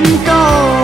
感动。